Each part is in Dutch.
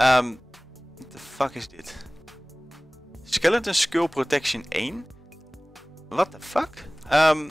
Um, what the fuck is dit? Skeleton Skull Protection 1? What the fuck? Um,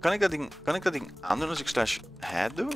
kan, ik dat ding, kan ik dat ding aandoen als ik slash head doe?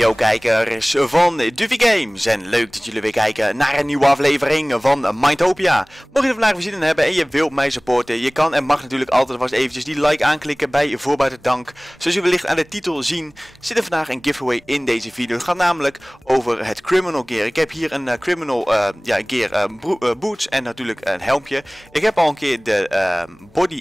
Yo kijkers van Duffy Games en leuk dat jullie weer kijken naar een nieuwe aflevering van Mindtopia. Mocht je er vandaag weer zin in hebben en je wilt mij supporten, je kan en mag natuurlijk altijd vast eventjes die like aanklikken bij voorbuiten dank. Zoals jullie wellicht aan de titel zien, zit er vandaag een giveaway in deze video. Het gaat namelijk over het Criminal Gear. Ik heb hier een uh, Criminal uh, ja, Gear uh, boots en natuurlijk een helmpje. Ik heb al een keer de ehm, body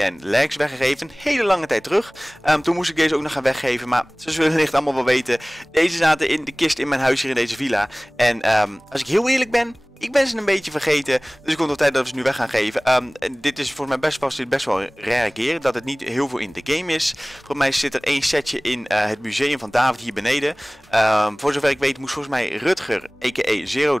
en legs weggegeven, hele lange tijd terug. Um, toen moest ik deze ook nog gaan weggeven, maar zoals jullie wellicht allemaal wel weten, deze in de kist in mijn huis hier in deze villa. En um, als ik heel eerlijk ben, ik ben ze een beetje vergeten. Dus ik komt op tijd dat we ze nu weg gaan geven. Um, dit is voor mij best, was dit best wel een rare keer. Dat het niet heel veel in de game is. Voor mij zit er één setje in uh, het museum van David hier beneden. Um, voor zover ik weet moest volgens mij Rutger, a.k.a. Zero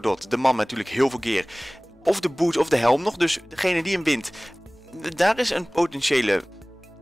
Dot, de man natuurlijk heel veel gear. Of de boot of de helm nog. Dus degene die hem wint. Daar is een potentiële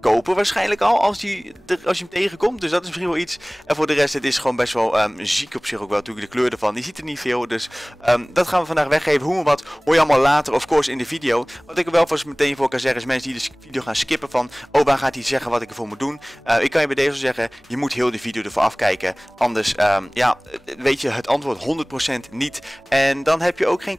kopen waarschijnlijk al als, die, als je hem tegenkomt. Dus dat is misschien wel iets. En voor de rest, het is gewoon best wel um, ziek op zich ook wel. Natuurlijk de kleur ervan, die ziet er niet veel. Dus um, dat gaan we vandaag weggeven. Hoe en wat hoor je allemaal later, of course, in de video. Wat ik er wel vast meteen voor kan zeggen is mensen die de video gaan skippen van... Oh, waar gaat hij zeggen wat ik ervoor moet doen? Uh, ik kan je bij deze zeggen, je moet heel de video ervoor afkijken. Anders, um, ja, weet je het antwoord 100% niet. En dan heb je ook geen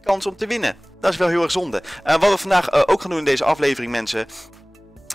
kans om te winnen. Dat is wel heel erg zonde. Uh, wat we vandaag uh, ook gaan doen in deze aflevering, mensen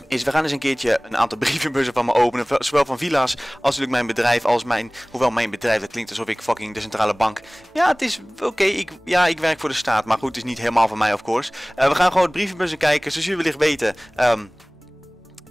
is we gaan eens een keertje een aantal brievenbussen van me openen. Zowel van villa's als natuurlijk mijn bedrijf als mijn... Hoewel mijn bedrijf, dat klinkt alsof ik fucking de centrale bank... Ja, het is oké. ik, ja, ik werk voor de staat. Maar goed, het is niet helemaal van mij, of course. Uh, we gaan gewoon brievenbussen kijken. Zoals jullie wellicht weten... Um,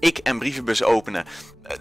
ik en brievenbussen openen.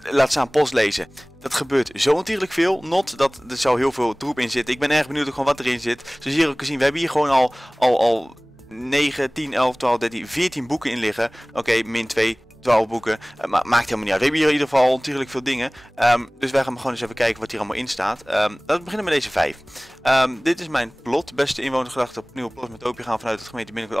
Uh, laat staan post lezen. Dat gebeurt zo natuurlijk veel. Not dat er zo heel veel troep in zit. Ik ben erg benieuwd gewoon wat erin zit. Zoals hier ook zien, we hebben hier gewoon al... al, al 9, 10, 11, 12, 13, 14 boeken in liggen. Oké, min 2, 12 boeken. Uh, maar maakt helemaal niet uit. We hebben hier in ieder geval natuurlijk veel dingen. Um, dus wij gaan gewoon eens even kijken wat hier allemaal in staat. Um, laten we beginnen met deze 5. Um, dit is mijn plot. Beste inwonergedachte op nieuwe plot met Opie gaan vanuit het gemeente binnenkort.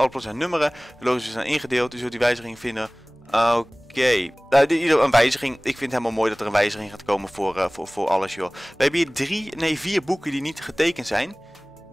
Alle plots zijn nummeren. De logisch zijn ingedeeld. U zult die wijziging vinden. Oké. Okay. Uh, een wijziging. Ik vind het helemaal mooi dat er een wijziging gaat komen voor, uh, voor, voor alles joh. We hebben hier drie, nee vier boeken die niet getekend zijn.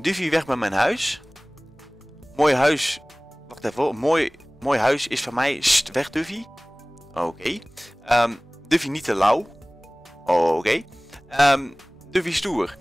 Duffy weg bij mijn huis. Mooi huis. Wacht even. Mooi, mooi huis is van mij. St, weg Duffy. Oké. Okay. Um, Duffy niet te lauw. Oké. Okay. Um, Duffy stoer.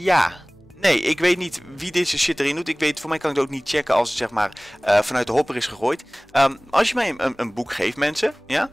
Ja. Nee, ik weet niet wie deze shit erin doet. Ik weet, voor mij kan ik het ook niet checken als het zeg maar uh, vanuit de hopper is gegooid. Um, als je mij een, een, boek geeft, mensen, ja.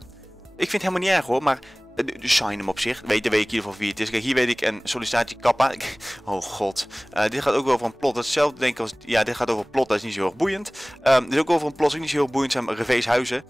Ik vind het helemaal niet erg hoor, maar de sign hem op zich. Weet, dan weet ik in ieder geval wie het is. Kijk, hier weet ik een sollicitatie kappa. Oh god. Uh, dit gaat ook over een plot. Hetzelfde denk ik als... Ja, dit gaat over een plot. Dat is niet zo heel erg boeiend. Um, dit is ook over een plot. Dat is niet zo heel boeiend. zijn Reveeshuizen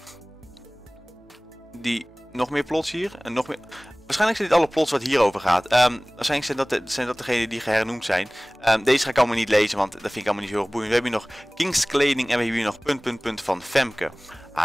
die nog meer plots hier. En nog meer... Waarschijnlijk zijn dit alle plots wat hierover gaat. Um, waarschijnlijk zijn dat, zijn dat degenen die gehernoemd zijn. Um, deze ga ik allemaal niet lezen, want dat vind ik allemaal niet heel boeiend. We hebben hier nog Kings kleding en we hebben hier nog punt, punt, punt van Femke.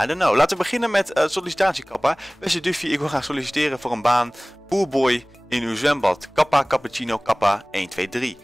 I don't know. Laten we beginnen met uh, sollicitatiekappa. Beste Duffy, ik wil graag solliciteren voor een baan. Poolboy in uw zwembad. Kappa, cappuccino, kappa, 1, 2, 3.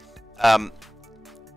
Um,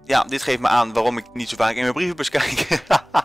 ja, dit geeft me aan waarom ik niet zo vaak in mijn brievenbus kijk.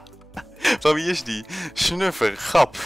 van wie is die? Snuffer, grap.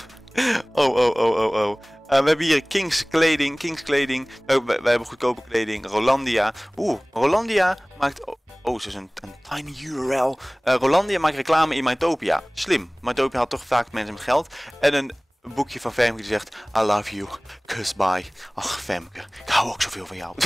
Oh, oh, oh, oh, oh. Uh, we hebben hier Kings kleding, Kings kleding. We, we, we, hebben goedkope kleding. Rolandia. Oeh, Rolandia maakt... Oh, oh ze is een, een tiny URL. Uh, Rolandia maakt reclame in Mytopia. Slim. Mytopia had toch vaak mensen met geld. En een boekje van Femke die zegt... I love you. Kiss bye. Ach, Femke. Ik hou ook zoveel van jou.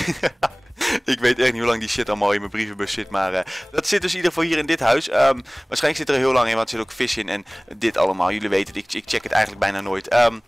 ik weet echt niet hoe lang die shit allemaal in mijn brievenbus zit. Maar uh, dat zit dus in ieder geval hier in dit huis. Um, waarschijnlijk zit er heel lang in, want er zit ook vis in en dit allemaal. Jullie weten het, ik, ik check het eigenlijk bijna nooit. Um,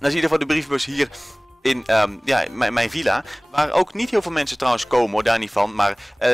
dan zie je voor de brievenbus hier in um, ja, mijn villa. Waar ook niet heel veel mensen trouwens komen daar niet van. Maar uh,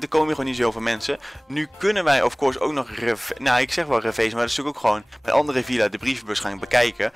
er komen hier gewoon niet zoveel mensen. Nu kunnen wij of course ook nog, nou ik zeg wel revés, maar dat is ook gewoon bij andere villa de brievenbus gaan bekijken.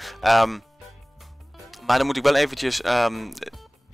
Maar dan moet ik wel eventjes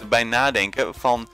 bij nadenken van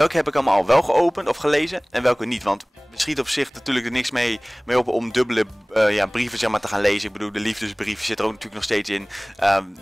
welke heb ik allemaal al wel geopend of gelezen en welke niet. Want het schiet op zich natuurlijk er niks mee, mee op om dubbele uh, ja, brieven zeg maar, te gaan lezen. Ik bedoel, de liefdesbrief zit er ook natuurlijk nog steeds in. Um,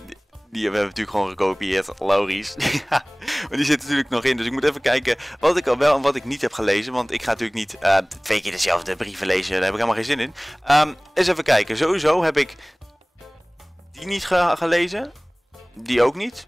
die hebben we natuurlijk gewoon gekopieerd, Lauries. maar die zit natuurlijk nog in, dus ik moet even kijken wat ik al wel en wat ik niet heb gelezen. Want ik ga natuurlijk niet uh, twee keer dezelfde brieven lezen, daar heb ik helemaal geen zin in. Um, eens even kijken, sowieso heb ik die niet ge gelezen. Die ook niet.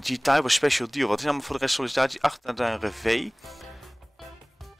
G-Type Special Deal. Wat is allemaal voor de rest sollicitatie? 8 naar een revue.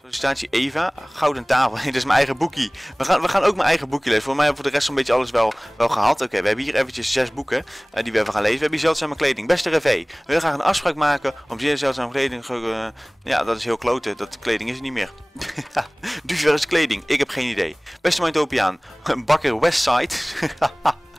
Sollicitatie Eva, Gouden Tafel. Dit is mijn eigen boekie. We gaan, we gaan ook mijn eigen boekje lezen. Voor mij hebben we voor de rest een beetje alles wel, wel gehad. Oké, we hebben hier eventjes zes boeken uh, die we even gaan lezen. We hebben hier zeldzame kleding. Beste revue. We willen graag een afspraak maken om zeer zeldzame kleding. Uh, ja, dat is heel klote. Dat kleding is er niet meer. waar is kleding? Ik heb geen idee. Beste Mindopiaan. Bakker Westside.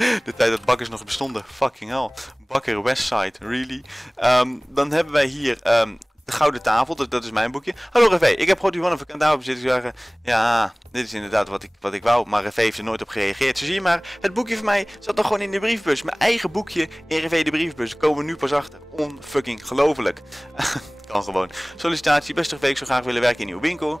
de tijd dat bakkers nog bestonden. Fucking hell. Bakker Westside. Really? Um, dan hebben wij hier... Um, de Gouden Tafel, dat, dat is mijn boekje. Hallo Revee, ik heb gewoon die one of a daarop zitten zeggen. Ja, dit is inderdaad wat ik, wat ik wou, maar Revee heeft er nooit op gereageerd. Zo zie je maar, het boekje van mij zat nog gewoon in de briefbus. Mijn eigen boekje in Revee de briefbus. Daar komen we nu pas achter. Onfucking gelooflijk. kan gewoon. Sollicitatie, beste Revee, ik zou graag willen werken in uw winkel.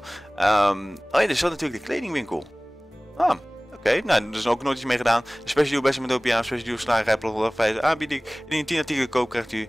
Um, oh ja, er zat natuurlijk de kledingwinkel. Ah, oké. Nou, er is ook nooit iets mee gedaan. Special deal beste met OPA, special deal slagerij, plot 5 aanbieding. Indien je 10 artikelen koopt, krijgt u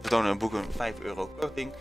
vertonen een boek een 5 euro korting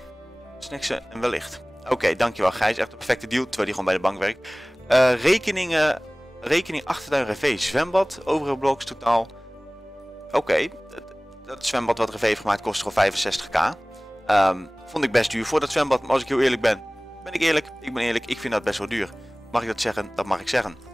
snacksen en wellicht. Oké, dankjewel Gijs. Echt een perfecte deal, terwijl die gewoon bij de bank werkt. Uh, rekeningen, rekening achtertuin RV, zwembad, overige bloks totaal. Oké, dat zwembad wat RV heeft gemaakt kost gewoon 65k. Um, vond ik best duur voor dat zwembad, maar als ik heel eerlijk ben, ben ik eerlijk, ik ben eerlijk, ik vind dat best wel duur. Mag ik dat zeggen? Dat mag ik zeggen.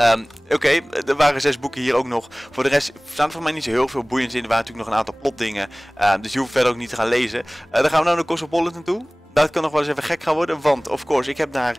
Um, Oké, er waren zes boeken hier ook nog. Voor de rest staan er voor mij niet zo heel veel boeiends in. Er waren natuurlijk nog een aantal plotdingen. Uh, dus je hoeft verder ook niet te gaan lezen. Uh, dan gaan we nou naar Cosmopolitan toe. Dat kan nog wel eens even gek gaan worden. Want, of course, ik heb daar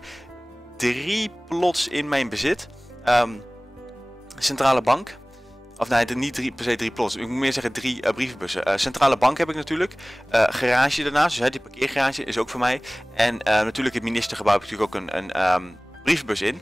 drie plots in mijn bezit. Um, centrale bank. Of nee, niet drie, per se drie plots. Ik moet meer zeggen drie uh, brievenbussen. Uh, centrale bank heb ik natuurlijk. Garage daarnaast, dus die parkeergarage is ook voor mij. En natuurlijk het ministergebouw heb ik natuurlijk ook een, een brievenbus in.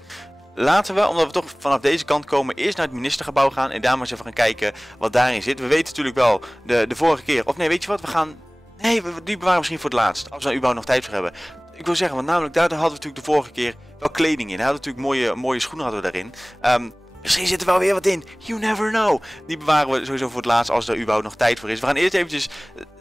Laten we, omdat we toch vanaf deze kant komen, eerst naar het ministergebouw gaan en daar maar eens even gaan kijken wat daarin zit. We weten natuurlijk wel de, de vorige keer, of nee, weet je wat, we gaan... Nee, we, die bewaren misschien voor het laatst, als we daar überhaupt nog tijd voor hebben. Ik wil zeggen, want namelijk daar hadden we natuurlijk de vorige keer wel kleding in. We hadden natuurlijk mooie, mooie schoenen hadden we daarin. Um, Misschien zit er wel weer wat in. You never know. Die bewaren we sowieso voor het laatst als er überhaupt nog tijd voor is. We gaan eerst eventjes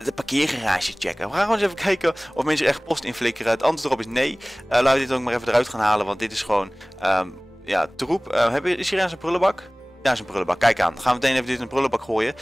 de parkeergarage checken. We gaan gewoon eens even kijken of mensen echt post inflikkeren. Het antwoord erop is nee. Uh, laten we dit ook maar even eruit gaan halen. Want dit is gewoon um, ja, troep. Uh, heb je, is hier eens een prullenbak? Ja, is een prullenbak. Kijk aan. Gaan we meteen even dit in een prullenbak gooien.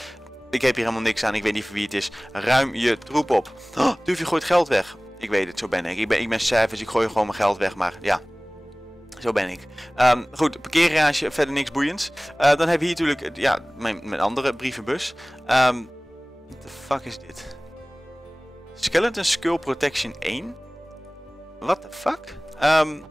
Ik heb hier helemaal niks aan. Ik weet niet voor wie het is. Ruim je troep op. Oh, gooit geld weg. Ik weet het, zo ben ik. Ik ben, ik ben savage. Ik gooi gewoon mijn geld weg. Maar ja, zo ben ik. Um, goed, parkeergarage, verder niks boeiends. Uh, dan heb je hier natuurlijk ja, mijn, mijn andere brievenbus. Um, what the fuck is dit? Skeleton Skull Protection 1? What the fuck? Um,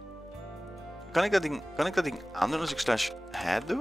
kan ik dat ding, kan ik dat ding aandoen als ik slash head doe?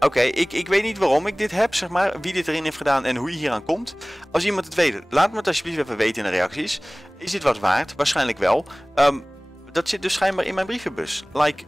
Oké, ik, ik weet niet waarom ik dit heb, zeg maar, wie dit erin heeft gedaan en hoe je hier aan komt. Als iemand het weet, laat me het alsjeblieft even weten in de reacties. Is dit wat waard? Waarschijnlijk wel. Um, dat zit dus schijnbaar in mijn brievenbus. Like,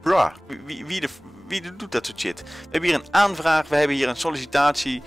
bruh, wie, wie, de, wie doet dat soort shit? We hebben hier een aanvraag, we hebben hier een sollicitatie.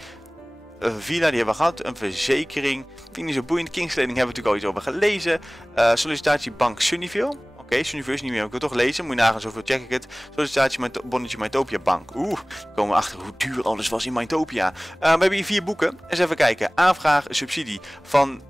Een villa, die hebben we gehad. Een verzekering. Vind ik niet zo boeiend. Kingskleding hebben we natuurlijk al iets over gelezen. Uh, sollicitatiebank Sunnyville. Oké, okay, is niet meer. Ik wil toch lezen. Moet je nagaan, zoveel check ik het. Sollicitatie met bonnetje Mytopia Bank. Oeh, komen we achter hoe duur alles was in Mytopia. Uh, we hebben hier vier boeken. Eens even kijken. Aanvraag, subsidie van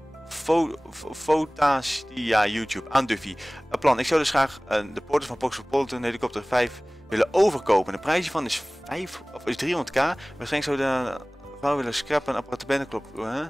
Fotastia YouTube aan Duffy. Een plan. Ik zou dus graag uh, de Porters van Poxopolitan helikopter 5 willen overkopen. De prijs hiervan is 5 of is 300k. Waarschijnlijk zou de vrouw willen scrappen een appartementenklop. Huh?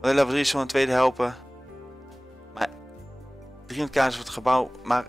Alleen level 3 is een tweede helpen. Maar 300k is voor het gebouw. Maar.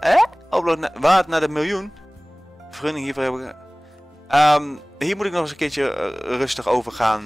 Eh? Upload na waar naar de miljoen? Vergunning hiervoor hebben. Um, hier moet ik nog eens een keertje uh, rustig over gaan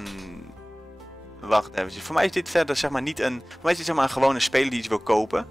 wacht even. Voor mij is dit verder zeg maar niet een... Voor mij is dit zeg maar een gewone speler die iets wil kopen.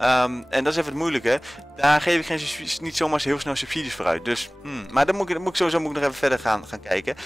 Um, en dat is even het moeilijke. Daar geef ik geen, niet zomaar heel snel subsidies voor uit. Dus, hmm. Maar dan moet ik, moet ik sowieso moet ik nog even verder gaan, gaan kijken.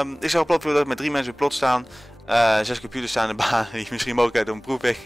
Um, ik zou plot willen dat met drie mensen op plot staan. Uh, zes computers staan in de baan. Die misschien mogelijkheid om proefweg.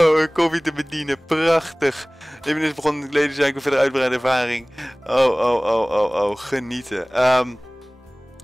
oh, een koffie te bedienen. Prachtig. Even is begonnen leden zijn ik verder uitbreide ervaring. Oh, oh, oh, oh, oh. Genieten. Um,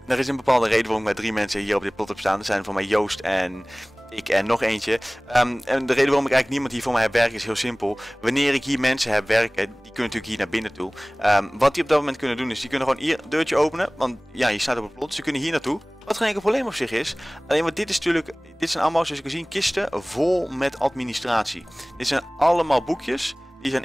er is een bepaalde reden waarom wij drie mensen hier op dit plot heb staan. Er zijn voor mij Joost en ik en nog eentje. Um, en de reden waarom ik eigenlijk niemand hier voor mij heb werken is heel simpel. Wanneer ik hier mensen heb werken, die kunnen natuurlijk hier naar binnen toe. Um, wat die op dat moment kunnen doen is, die kunnen gewoon hier een deurtje openen. Want ja, je staat op het plot, ze kunnen hier naartoe. Wat geen enkel probleem op zich is. Alleen wat dit is natuurlijk, dit zijn allemaal zoals je kan zien kisten vol met administratie. Dit zijn allemaal boekjes die zijn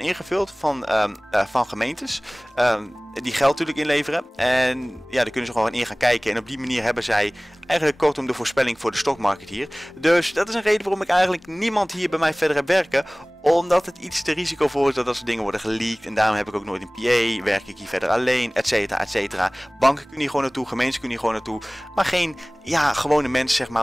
ingevuld van, ehm, eh, van gemeentes. Ehm, die geld natuurlijk inleveren. En ja, daar kunnen ze gewoon in gaan kijken. En op die manier hebben zij eigenlijk kortom de voorspelling voor de stockmarket hier. Dus dat is een reden waarom ik eigenlijk niemand hier bij mij verder heb werken. Omdat het iets te risicovol is dat dat soort dingen worden geleakt. En daarom heb ik ook nooit een PA. Werk ik hier verder alleen, et cetera, et cetera. Banken kunnen hier gewoon naartoe, gemeenten kunnen hier gewoon naartoe. Maar geen, ja, gewone mensen zeg maar.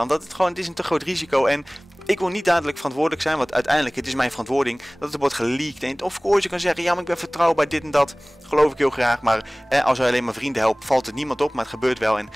Omdat het gewoon, het is een te groot risico. En ik wil niet dadelijk verantwoordelijk zijn, want uiteindelijk het is mijn verantwoording dat het wordt geleakt. En of course je kan zeggen, ja maar ik ben vertrouwbaar, dit en dat, geloof ik heel graag. Maar als je alleen maar vrienden helpt, valt het niemand op, maar het gebeurt wel. En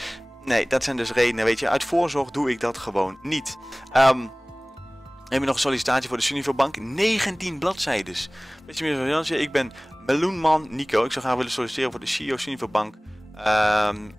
nee, dat zijn dus redenen, weet je, uit voorzorg doe ik dat gewoon niet. Um, heb je nog een sollicitatie voor de Sunivo Bank? 19 bladzijden. Beetje meer van ik ben Meloenman Nico. Ik zou graag willen solliciteren voor de CEO Sunivo Bank. Um,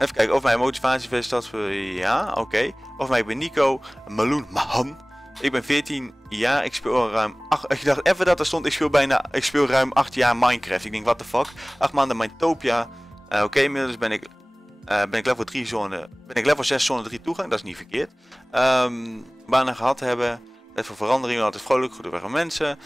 Even kijken, of mijn motivatie is dat Ja, oké. Of mij, ik ben Nico, Meloen Man. Ik ben 14 jaar, ik speel ruim 8... Ik dacht even dat er stond, ik speel bijna... Ik speel ruim 8 jaar Minecraft. Ik denk, what the fuck. 8 maanden Minetopia. Uh, oké, okay, inmiddels ben ik... Uh, ben ik level 3 zone... Ben ik level 6 zone 3 toegang, dat is niet verkeerd. Um, banen gehad hebben. Net voor veranderingen, altijd vrolijk, goede mensen.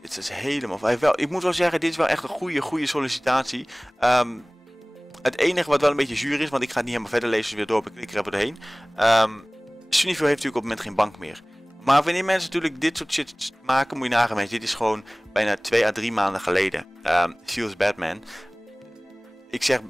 Dit is helemaal... Ik moet wel zeggen, dit is wel echt een goede, goede sollicitatie. Um, het enige wat wel een beetje zuur is, want ik ga het niet helemaal verder lezen, dus weer door, ik er doorheen. Um, Sunnyville heeft natuurlijk op het moment geen bank meer. Maar wanneer mensen natuurlijk dit soort shit maken, moet je nagaan mensen. Dit is gewoon bijna 2 à 3 maanden geleden. Um, Batman. Ik zeg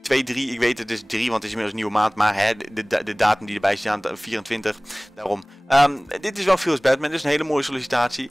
2, 3, ik weet het is 3, want het is inmiddels een nieuwe maand. Maar hè, de, de, de datum die erbij staat, 24, daarom. Um, dit is wel Feels Batman, is een hele mooie sollicitatie.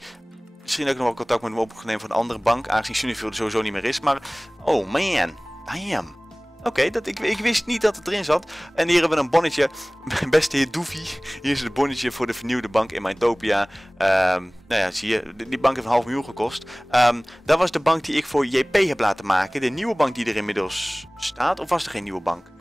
Misschien heb ik nog wel contact met hem opgenomen van een andere bank, aangezien Sunnyville er sowieso niet meer is. Maar, oh man, Damn. Oké, dat ik, ik wist niet dat het erin zat. En hier hebben we een bonnetje. Beste heer Doofy. Hier is het bonnetje voor de vernieuwde bank in Mytopia. Um, nou ja, zie je. Die bank heeft een half miljoen gekost. Um, dat was de bank die ik voor JP heb laten maken. De nieuwe bank die er inmiddels staat. Of was er geen nieuwe bank?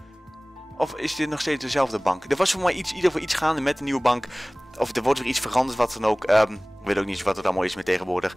Of is dit nog steeds dezelfde bank? Er was voor mij iets, ieder voor iets gaande met de nieuwe bank. Of er wordt weer iets veranderd, wat dan ook. Um, ik weet ook niet wat het allemaal is met tegenwoordig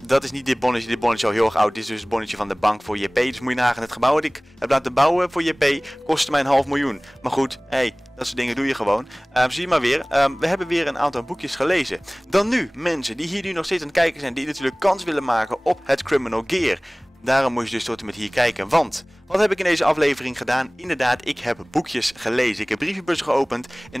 dat is niet dit bonnetje. Dit bonnetje is al heel erg oud. Dit is dus het bonnetje van de bank voor JP. Dus moet je nagaan. Het gebouw dat ik heb laten bouwen voor JP kostte mij een half miljoen. Maar goed, hey, dat soort dingen doe je gewoon. Um, zie je maar weer. Um, we hebben weer een aantal boekjes gelezen. Dan nu, mensen die hier nu nog steeds aan het kijken zijn. Die natuurlijk kans willen maken op het Criminal Gear. Daarom moet je dus tot en met hier kijken. Want, wat heb ik in deze aflevering gedaan? Inderdaad, ik heb boekjes gelezen. Ik heb brievenbussen geopend en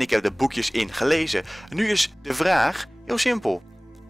ik heb de boekjes in gelezen. Nu is de vraag heel simpel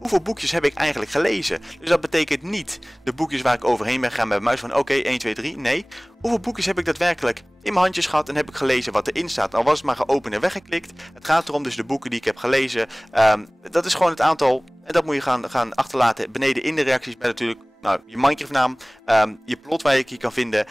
hoeveel boekjes heb ik eigenlijk gelezen? Dus dat betekent niet de boekjes waar ik overheen ben gaan met mijn muis van oké, 1, 2, 3. Nee, hoeveel boekjes heb ik daadwerkelijk in mijn handjes gehad en heb ik gelezen wat erin staat. Al was het maar geopend en weggeklikt. Het gaat erom dus de boeken die ik heb gelezen. Um, dat is gewoon het aantal en dat moet je gaan, gaan achterlaten beneden in de reacties bij natuurlijk nou, je Minecraft naam, um, je plot waar je je kan vinden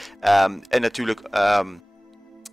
um, en natuurlijk... Um,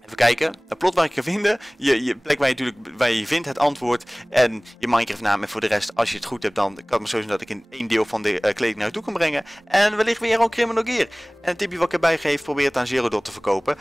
Even kijken. Een plot waar ik kan vinden. Je, je plek waar je natuurlijk waar je vindt het antwoord. En je Minecraft naam. En voor de rest, als je het goed hebt, dan kan het me zo zijn dat ik in één deel van de uh, kleding naar je toe kan brengen. En wellicht weer ook Criminal Gear. En een tipje wat ik erbij geef, probeer het aan Zero Dot te verkopen.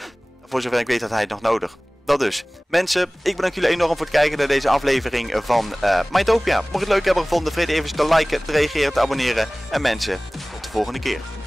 Voor zover ik weet dat hij het nog nodig. Dat dus. Mensen, ik bedank jullie enorm voor het kijken naar deze aflevering van uh, Mytopia. Mocht je het leuk hebben gevonden, vergeet even te liken, te reageren, te abonneren. En mensen, de volgende keer.